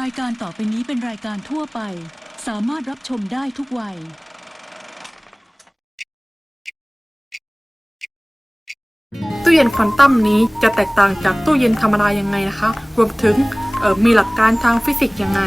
รายการต่อไปนี้เป็นรายการทั่วไป สามารถรับชมได้ทุกวัย ตู้เย็นควอนตัมนี้จะแตกต่างจากตู้เย็นธรรมดายังไงนะคะ รวมถึงมีหลักการทางฟิสิกส์ยังไง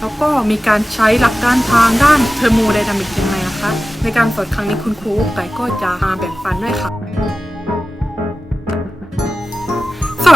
แล้วก็มีการใช้หลักการทางด้านเทอร์โมไดนามิกยังไงนะคะ ในการสอนครั้งนี้คุณครูไก่ก็จะมาแบ่งปันด้วยค่ะ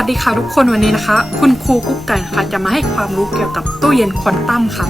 สวัสดีค่ะทุกคนวันนี้นะคะ คุณครูกุ๊กไก่ค่ะจะมาให้ความรู้เกี่ยวกับตู้เย็นควอนตัมค่ะ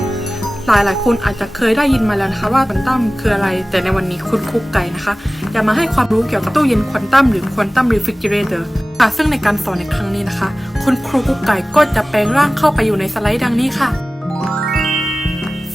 หลายหลายๆคนอาจจะเคยได้ยินมาแล้วนะคะ ว่าควอนตัมคืออะไร แต่ในวันนี้คุณครูไก่นะคะจะมาให้ความรู้เกี่ยวกับตู้เย็นควอนตัมหรือควอนตัมรีฟริจิเรเตอร์ค่ะซึ่งในการสอนในครั้งนี้นะคะ คุณครูกุ๊กไก่ก็จะแปลงร่างเข้าไปอยู่ในสไลด์ดังนี้ค่ะ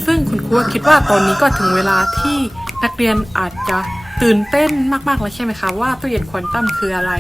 ซึ่งคุณครูคิดว่าตอนนี้ก็ถึงเวลาที่นักเรียนอาจจะ ตื่นเต้นมากๆแล้วใช่ไหมคะว่าตู้เย็นควอนตัมคืออะไร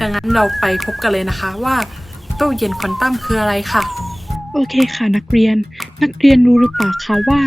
ดังนั้นเราไปพบกันเลยนะคะว่าตู้เย็นควอนตัมคืออะไรค่ะ โอเคค่ะนักเรียน นักเรียนรู้หรือเปล่าคะว่า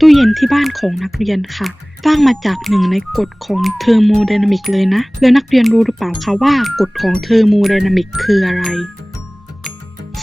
ตู้เย็นที่บ้านของนักเรียนค่ะสร้างมาจากหนึ่งในกฎของเทอร์โมไดนามิกเลยนะ แล้วนักเรียนรู้หรือเปล่าคะว่ากฎของเทอร์โมไดนามิกคืออะไร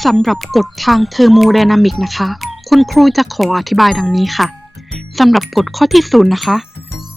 สำหรับกฎทางเทอร์โมไดนามิกนะคะ คุณครูจะขออธิบายดังนี้ค่ะสำหรับกฎข้อที่ศูนย์นะคะ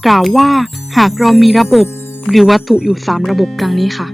กล่าวว่าหากเรามีระบบหรือวัตถุอยู่ 3 ระบบดังนี้ค่ะ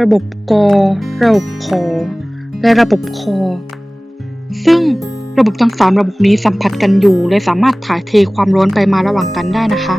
ระบบกระบบขอและระบบคอ ซึ่งระบบทั้งสามระบบนี้สัมผัสกันอยู่และสามารถถ่ายเทความร้อนไปมาระหว่างกันได้นะคะ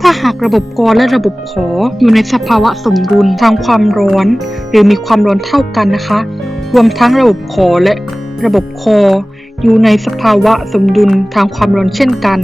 ถ้าหากระบบกและระบบขออยู่ในสภาวะสมดุลทางความร้อน หรือมีความร้อนเท่ากันนะคะ รวมทั้งระบบขอและระบบคออยู่ในสภาวะสมดุลทางความร้อนเช่นกัน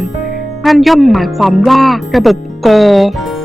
นั่นย่อมหมายความว่าระบบก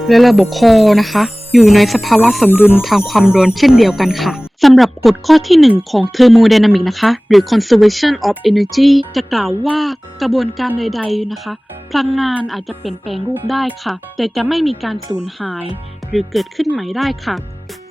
และระบบคอนะคะ อยู่ในสภาวะสมดุลทางความร้อนเช่นเดียวกันค่ะสำหรับกฎข้อที่ 1 ของ thermodynamic นะคะ หรือ conservation of energy จะกล่าวว่ากระบวนการใด ๆนะคะ พลังงานอาจจะเปลี่ยนแปลงรูปได้ค่ะ แต่จะไม่มีการสูญหาย หรือเกิดขึ้นใหม่ได้ค่ะ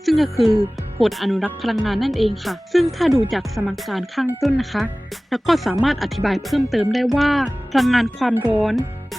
ซึ่งก็คือกฎอนุรักษ์พลังงานนั่นเองค่ะ ซึ่งถ้าดูจากสมการข้างต้นนะคะ แล้วก็สามารถอธิบายเพิ่มเติมได้ว่า พลังงานความร้อน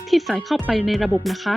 ที่ใส่เข้าไปในระบบนะคะ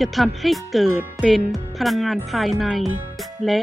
จะทำให้เกิดเป็นพลังงานภายใน และ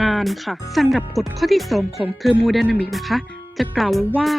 งานค่ะสำหรับกฎข้อที่ 2 ของเทอร์โมไดนามิกนะคะ จะกล่าวไว้ว่า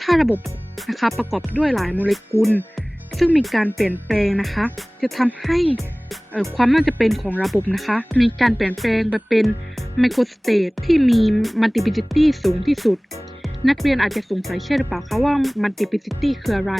ถ้าระบบนะคะประกอบด้วยหลายโมเลกุล ซึ่งมีการเปลี่ยนแปลงนะคะ จะทำให้ความน่าจะเป็นของระบบนะคะ มีการเปลี่ยนแปลงไปเป็นไมโครสเตทที่มีมัลติ p ิ c i ตี้สูงที่สุด นักเรียนอาจจะสงสัยใช่หรือเปล่าคะว่ามัลติ p ิ c i ตี้คืออะไร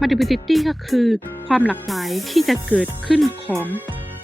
multiplicity ก็คือความหลากหลายที่จะเกิดขึ้นของ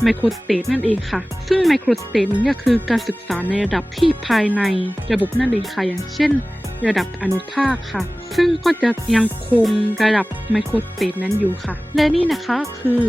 ไมโครสเตทนั่นเองค่ะ ซึ่งไมโครสเตทนี้ก็คือการศึกษาในระดับที่ภายในระบบนั่นเองค่ะอย่างเช่น ระดับอนุภาคค่ะ ซึ่งก็จะยังคงระดับไมโครสเตทนั้นอยู่ค่ะ และนี่นะคะคือ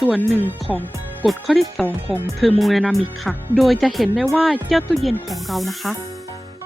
ส่วนหนึ่งของกฎข้อที่ 2 ของเทอร์โมไดนามิกค่ะ โดยจะเห็นได้ว่าเจ้าตู้เย็นของเรานะคะ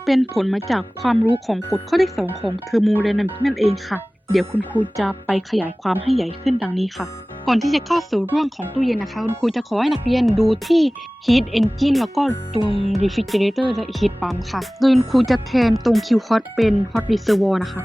เป็นผลมาจากความรู้ของกฎข้อที่ 2 ของเทอร์โมไดนามิกนั่นเองค่ะ เดี๋ยวคุณครูจะไปขยายความให้ใหญ่ขึ้นดังนี้ค่ะ ก่อนที่จะเข้าสู่เรื่องของตู้เย็นนะคะคุณครูจะขอให้นักเรียนดูที่ heat engine แล้วก็ตรง refrigerator และ heat pump ค่ะโดยคุณครูจะแทนตรง Q hot เป็น hot reservoir นะคะ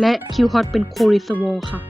และ Q hot เป็น cold reservoir ค่ะ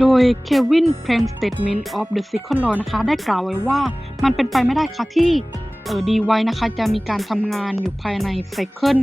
โดย Kevin Planck Statement of the Second Law นะคะ ได้กล่าวไว้ว่ามันเป็นไปไม่ได้ค่ะที่เออดีไว้นะคะ จะมีการทำงานอยู่ภายในไซเคิล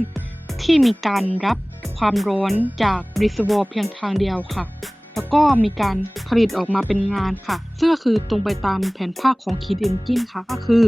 ที่มีการรับ ความร้อนจาก reservoir เพียงทางเดียวค่ะ แล้วก็มีการผลิตออกมาเป็นงานค่ะ ซึ่งก็คือตรงไปตามแผนภาพของ Heat Engine ค่ะ ก็คือ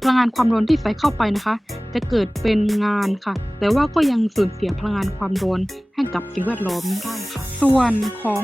พลังงานความร้อนที่ใส่เข้าไปนะคะ จะเกิดเป็นงานค่ะ แต่ว่าก็ยังสูญเสียพลังงานความร้อนให้กับสิ่งแวดล้อมได้ค่ะ ส่วนของ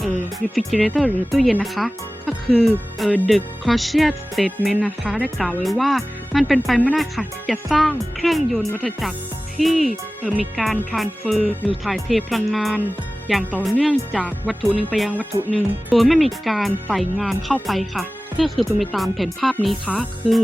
เอ่อ refrigerator หรือตู้เย็นนะคะ ก็คือเอ่อ the cautious statement นะคะ ได้กล่าวไว้ว่ามันเป็นไปไม่ได้ค่ะที่จะสร้างเครื่องยนต์วัฏจักร ที่เออมีการ transfer หรือถ่ายเทพลังงาน อย่างต่อเนื่องจากวัตถุหนึ่งไปยังวัตถุหนึ่งโดยไม่มีการใส่งานเข้าไปค่ะก็คือเป็นไปตามแผนภาพนี้ค่ะคือ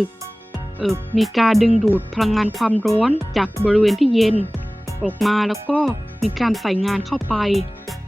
เออมีการดึงดูดพลังงานความร้อนจากบริเวณที่เย็น ออกมาแล้วก็มีการใส่งานเข้าไป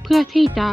เพื่อที่จะ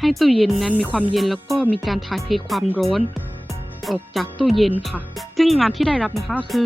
ให้ตู้เย็นนั้นมีความเย็นแล้วก็มีการถ่ายเทความร้อน ออกจากตู้เย็นค่ะ ซึ่งงานที่ได้รับนะคะก็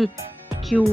คือ Q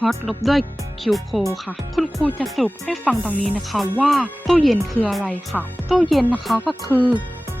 hot ลบด้วย Q cold ค่ะ คุณครูจะสรุปให้ฟังดังนี้นะคะว่าตู้เย็นคืออะไรค่ะ ตู้เย็นนะคะก็คือ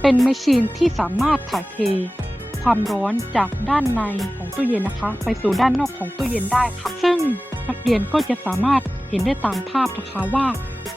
เป็นแมชชีนที่สามารถถ่ายเท ความร้อนจากด้านในของตู้เย็นนะคะ ไปสู่ด้านนอกของตู้เย็นได้ค่ะ ซึ่งนักเรียนก็จะสามารถเห็นได้ตามภาพนะคะว่า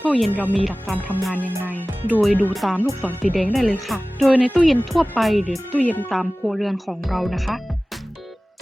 ตู้เย็นเรามีหลักการทำงานยังไง โดยดูตามลูกศรสีแดงได้เลยค่ะ โดยในตู้เย็นทั่วไปหรือตู้เย็นตามครัวเรือนของเรานะคะ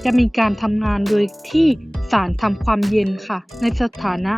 จะมีการทำงานโดยที่ สารทำความเย็นค่ะ ในสถานะ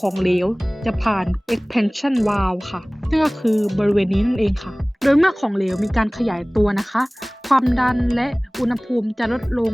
ของเหลวจะผ่าน expansion valve ค่ะนั่นก็คือบริเวณนี้นั่นเองค่ะ โดยเมื่อของเหลวมีการขยายตัวนะคะ ความดันและอุณหภูมิจะลดลง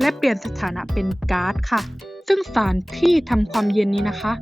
และเปลี่ยนสถานะเป็นก๊าซค่ะ ซึ่งสารที่ทำความเย็นนี้นะคะ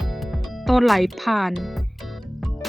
ตอนไหลผ่าน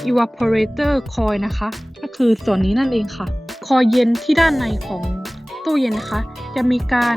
evaporator coil นะคะ ก็คือส่วนนี้นั่นเองค่ะ คอยเย็นที่ด้านในของตู้เย็นนะคะ จะมีการ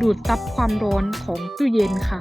ดูดซับความร้อนของตู้เย็นค่ะ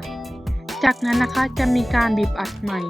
จากนั้นนะคะจะมีการบีบอัดใหม่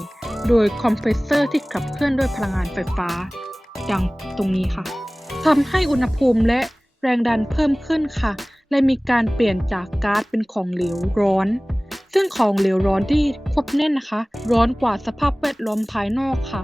โดยคอมเพรสเซอร์ที่ขับเคลื่อนด้วยพลังงานไฟฟ้า ดังตรงนี้ค่ะทำให้อุณหภูมิและแรงดันเพิ่มขึ้นค่ะ และมีการเปลี่ยนจากก๊าซเป็นของเหลวร้อน ซึ่งของเหลวร้อนที่ควบแน่นนะคะ ร้อนกว่าสภาพแวดล้อมภายนอกค่ะ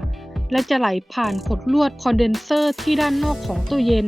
และจะไหลผ่านขดลวดคอนเดนเซอร์ที่ด้านนอกของตู้เย็น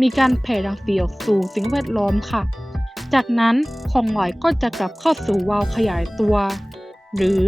มีการแผ่รังสีออกสู่สิ่งแวดล้อมค่ะ จากนั้นของไหลก็จะกลับเข้าสู่วาล์วขยายตัว หรือ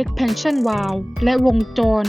expansion valve และวงจร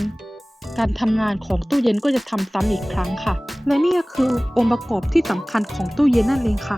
การทำงานของตู้เย็นก็จะทำซ้ำอีกครั้งค่ะ และนี่ก็คือองค์ประกอบที่สำคัญของตู้เย็นนั่นเองค่ะ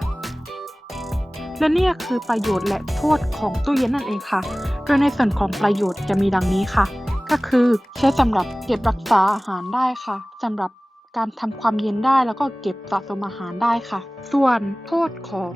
และนี่ก็คือประโยชน์และโทษของตู้เย็นนั่นเองค่ะ โดยในส่วนของประโยชน์จะมีดังนี้ค่ะ ก็คือใช้สำหรับเก็บรักษาอาหารได้ค่ะสำหรับการทำความเย็นได้แล้วก็เก็บสะสมอาหารได้ค่ะ ส่วนโทษของ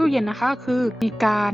ตู้เย็นนะคะก็คือมีการ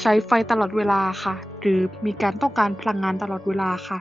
ใช้ไฟตลอดเวลาค่ะ หรือมีการต้องการพลังงานตลอดเวลาค่ะ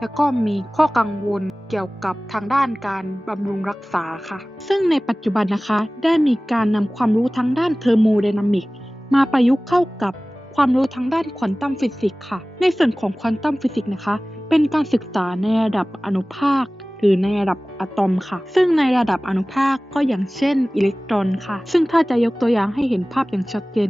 แล้วก็มีข้อกังวลเกี่ยวกับทางด้านการบำรุงรักษาค่ะ ซึ่งในปัจจุบันนะคะได้มีการนำความรู้ทั้งด้านเทอร์โมไดนามิกมาประยุกต์เข้ากับความรู้ทั้งด้านควอนตัมฟิสิกส์ค่ะ ในส่วนของควอนตัมฟิสิกส์นะคะ เป็นการศึกษาในระดับอนุภาค หรือในระดับอะตอมค่ะ ซึ่งในระดับอนุภาคก็อย่างเช่นอิเล็กตรอนค่ะ ซึ่งถ้าจะยกตัวอย่างให้เห็นภาพอย่างชัดเจน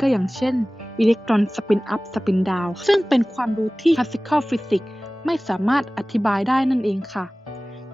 ก็อย่างเช่นอิเล็กตรอนสปินอัพสปินดาวซึ่งเป็นความรู้ที่ classical physics ไม่สามารถอธิบายได้นั่นเองค่ะ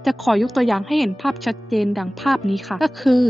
จะขอยกตัวอย่างให้เห็นภาพชัดเจนดังภาพนี้ค่ะ ก็คือ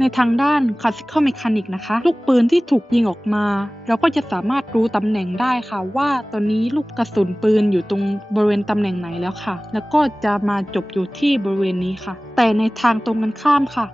ในทางด้าน classical mechanic นะคะ ลูกปืนที่ถูกยิงออกมา เราก็จะสามารถรู้ตำแหน่งได้ค่ะ ว่าตอนนี้ลูกกระสุนปืนอยู่ตรงบริเวณตำแหน่งไหนแล้วค่ะ แล้วก็จะมาจบอยู่ที่บริเวณนี้ค่ะ แต่ในทางตรงกันข้ามค่ะ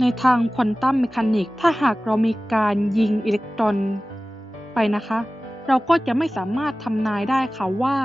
ในทางควอนตัมเมคานิกถ้าหากเรามีการยิงอิเล็กตรอนไปนะคะ เราก็จะไม่สามารถทำนายได้ค่ะว่า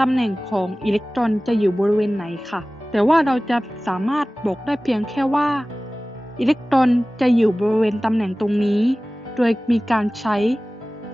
ตำแหน่งของอิเล็กตรอนจะอยู่บริเวณไหนค่ะ แต่ว่าเราจะสามารถบอกได้เพียงแค่ว่า อิเล็กตรอนจะอยู่บริเวณตำแหน่งตรงนี้ โดยมีการใช้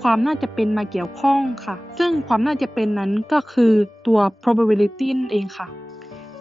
ความน่าจะเป็นมาเกี่ยวข้องค่ะ ซึ่งความน่าจะเป็นนั้นก็คือตัว probability นั่นเองค่ะ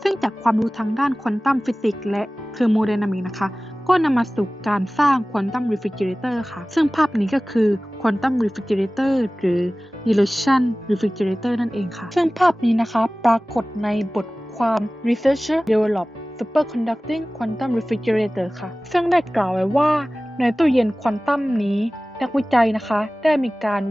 ซึ่งจากความรู้ทางด้านควอนตัมฟิสิกส์และเทอร์โมไดนามิกนะคะ ก็นำมาสู่การสร้างควอนตัมรีฟริเจเรเตอร์ค่ะ ซึ่งภาพนี้ก็คือควอนตัมรีฟริเจเรเตอร์หรือ dilution refrigerator นั่นเองค่ะ ซึ่งภาพนี้นะคะปรากฏในบทความ researcher develop superconducting quantum refrigerator ค่ะ ซึ่งได้กล่าวไว้ว่าในตู้เย็นควอนตัมนี้ นักวิจัยนะคะได้มีการ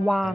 วาง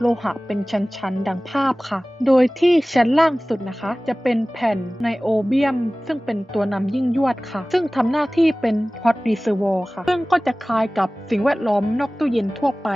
โลหะเป็นชั้น ๆ ดังภาพค่ะ โดยที่ชั้นล่างสุดนะคะ จะเป็นแผ่นไนโอเบียม ซึ่งเป็นตัวนำยิ่งยวดค่ะ ซึ่งทำหน้าที่เป็น hot reservoir ค่ะ ซึ่งก็จะคล้ายกับสิ่งแวดล้อมนอกตู้เย็นทั่วไป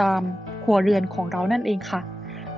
ตามครัวเรือนของเรานั่นเองค่ะ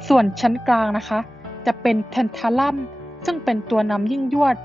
ส่วนชั้นกลางนะคะ จะเป็นเทนทาลัมซึ่งเป็นตัวนำยิ่งยวด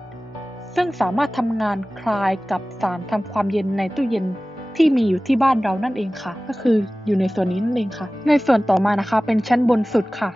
ซึ่งสามารถทำงานคลายกับสารทำความเย็นในตู้เย็นที่มีอยู่ที่บ้านเรานั่นเองค่ะ ก็คืออยู่ในส่วนนี้นั่นเองค่ะ ในส่วนต่อมานะคะ เป็นชั้นบนสุดค่ะ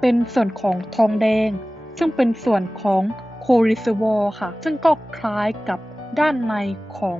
เป็นส่วนของทองแดง ซึ่งเป็นส่วนของโคริสวอลค่ะ ซึ่งก็คล้ายกับด้านในของ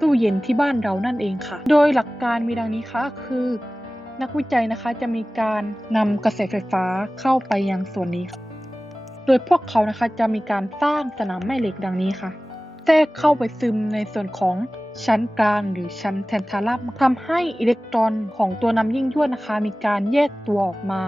ตู้เย็นที่บ้านเรานั่นเองค่ะ โดยหลักการมีดังนี้ค่ะคือ นักวิจัยนะคะจะมีการนำกระแสไฟฟ้าเข้าไปยังส่วนนี้ค่ะ โดยพวกเขานะคะจะมีการสร้างสนามแม่เหล็กดังนี้ค่ะแทรกเข้าไปซึมในส่วนของชั้นกลางหรือชั้นแทนทาลัมทำให้อิเล็กตรอนของตัวนำยิ่งยวดนะคะ มีการแยกตัวออกมา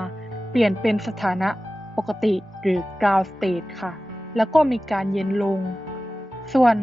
เปลี่ยนเป็นสถานะปกติหรือ ground state ค่ะ แล้วก็มีการเย็นลง ส่วน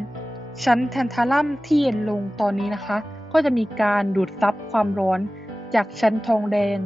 ชั้นแทนทาลัมที่เย็นลงตอนนี้นะคะ ก็จะมีการดูดซับความร้อนจากชั้นทองแดง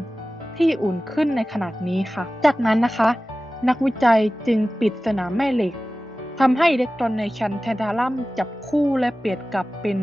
ที่อุ่นขึ้นในขนาดนี้ค่ะ จากนั้นนะคะ นักวิจัยจึงปิดสนามแม่เหล็กทำให้อิเล็กตรอนในชั้นแทนทาลัมจับคู่และเปลี่ยนกลับเป็น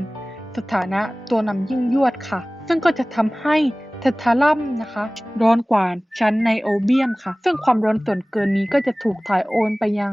สถานะตัวนำยิ่งยวดค่ะ ซึ่งก็จะทำให้เททาลัมนะคะ ร้อนกว่าชั้นไนโอเบียมค่ะ ซึ่งความร้อนส่วนเกินนี้ก็จะถูกถ่ายโอนไปยัง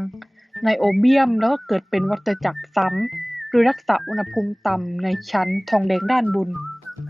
ไนโอเบียม แล้วก็เกิดเป็นวัฏจักรซ้ำโดยรักษาอุณหภูมิต่ำในชั้นทองแดงด้านบน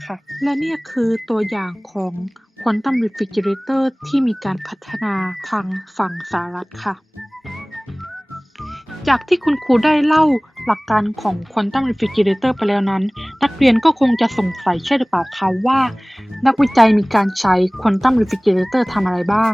ค่ะ และนี่คือตัวอย่างของ ควอนตัมรีฟ r ิ g เรเตอร์ที่มีการพัฒนาทางฝั่งสหรัฐค่ะ จากที่คุณครูได้เล่าหลักการของควอนตัมรีฟ r ิ g เรเตอร์ไปแล้วนั้น นักเรียนก็คงจะสงสัยใช่หรือเปล่าคะว่า นักวิจัยมีการใช้ควอนตัมรีฟ r ิ g เรเตอร์ทำอะไรบ้าง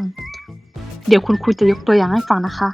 เดี๋ยวคุณครูจะยกตัวอย่างให้ฟังนะคะ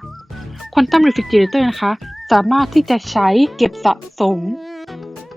ควอนตัมรีฟ r ิ g เรเตอร์นะคะ สามารถที่จะใช้เก็บสะสม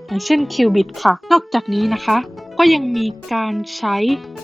อย่างเช่นคิวบิตค่ะ นอกจากนี้นะคะ ก็ยังมีการใช้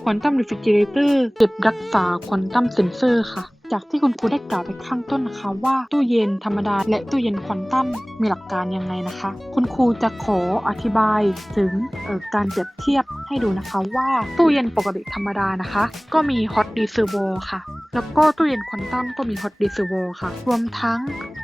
ควอนตัมรีฟ r ิ g เรเตอร์เก็บรักษาควอนตัมเซนเซอร์ค่ะ จากที่คุณครูได้กล่าวไปข้างต้นนะคะว่าตู้เย็นธรรมดา และตู้เย็นควอนตัมมีหลักการยังไงนะคะ คุณครูจะขออธิบายถึงเอ่อการเปรียบเทียบให้ดูนะคะว่าตู้เย็นปกติธรรมดานะคะ ก็มีฮอตดีเซอร์โวค่ะแล้วก็ตู้เย็นควอนตัมก็มีฮอตดีเซอร์โวค่ะ รวมทั้ง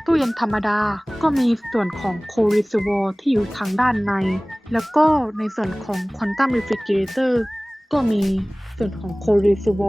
ตู้เย็นธรรมดา ก็มีส่วนของโคลิเซอร์โวที่อยู่ทางด้านใน แล้วก็ในส่วนของควอนตัมรีฟ r ิเรเตอร์ก็มีส่วนของโคลิเซอร์โว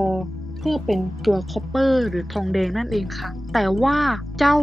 ซึ่งเป็นตัวคอปเปอร์หรือทองแดงนั่นเองค่ะ แต่ว่าเจ้า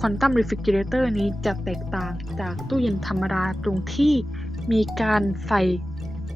ควอนตัมรีฟ r ิเรเตอร์นี้จะแตกต่างจากตู้เย็นธรรมดาตรงที่มีการใส่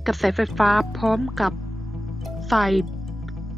กระแสไฟฟ้าพร้อมกับใส่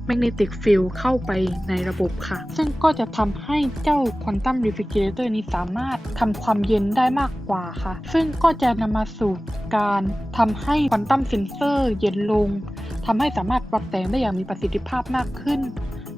แมกเนติกฟิลเข้าไปในระบบค่ะ ซึ่งก็จะทำให้เจ้าควอนตัมรีฟ r ิเรเตอร์นี้สามารถทำความเย็นได้มากกว่าค่ะ ซึ่งก็จะนำมาสู่การทำให้ควอนตัมเซนเซอร์เย็นลง ทำให้สามารถปรับแต่งได้อย่างมีประสิทธิภาพมากขึ้น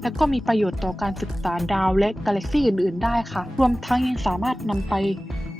และก็มีประโยชน์ต่อการศึกษาดาวและกาแล็กซี่อื่น ๆ ได้ค่ะ รวมทั้งยังสามารถนำไป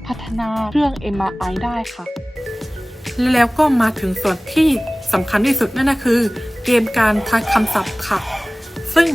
พัฒนาเครื่อง MRI ได้ค่ะ แล้วก็มาถึงส่วนที่สำคัญที่สุดนั่นก็คือเกมการทายคำศัพท์ค่ะ ซึ่ง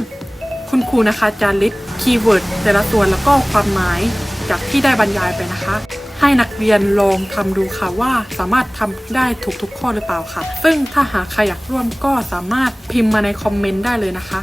คุณครูนะคะจะลิสต์คีย์เวิร์ดแต่ละตัวแล้วก็ความหมายจากที่ได้บรรยายไปนะคะ ให้นักเรียนลองทำดูค่ะว่าสามารถทำได้ถูกทุกข้อหรือเปล่าค่ะ ซึ่งถ้าหากใครอยากร่วมก็สามารถพิมพ์มาในคอมเมนต์ได้เลยนะคะ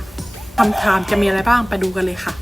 คำถามจะมีอะไรบ้างไปดูกันเลยค่ะ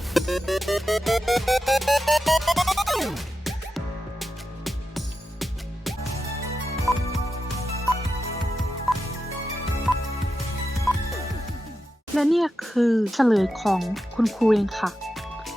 และเนี่ยคือเฉลยของคุณครูเองค่ะ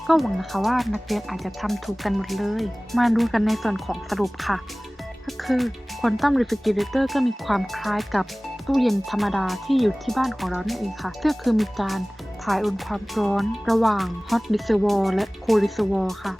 ก็หวังนะคะว่านักเรียนอาจจะทำถูกกันหมดเลย มาดูกันในส่วนของสรุปค่ะ ก็คือควอนตัมรีฟ r ิ g เรเตอร์ก็มีความคล้ายกับตู้เย็นธรรมดาที่อยู่ที่บ้านของเรานั่นเองค่ะซึ่งคือมีการถ่ายโอนความร้อนระหว่าง hot reservoir และ cold reservoir ค่ะ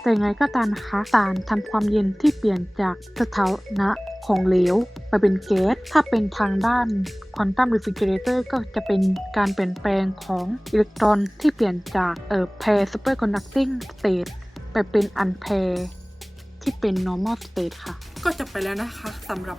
แต่ยังไงก็ตามนะคะสารทำความเย็นที่เปลี่ยนจากสถานะ ของเหลวไปเป็นแก๊ส ถ้าเป็นทางด้านควอนตัมรีฟ r ิ g เรเตอร์ก็จะเป็นการเปลี่ยนแปลงของอิเล็กตรอนที่เปลี่ยนจากเอ่อ pair superconducting state ไปเป็น unpair ที่เป็น normal state ค่ะ ก็จบไปแล้วนะคะสำหรับ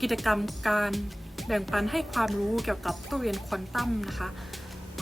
กิจกรรมการแบ่งปันให้ความรู้เกี่ยวกับตู้เย็นควอนตัมนะคะ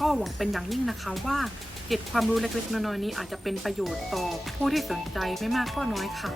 ก็หวังเป็นอย่างยิ่งนะคะว่าเกร็ดความรู้เล็กๆน้อยๆนี้อาจจะเป็นประโยชน์ต่อผู้ที่สนใจไม่มากก็น้อยค่ะ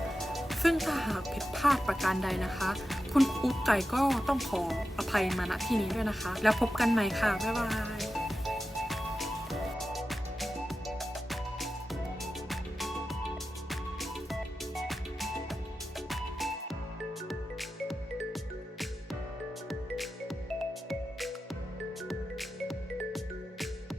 ซึ่งถ้าหากผิดพลาดประการใดนะคะ คุณครูไก่ก็ต้องขออภัยมาณที่นี้ด้วยนะคะ แล้วพบกันใหม่ค่ะ บ๊ายบาย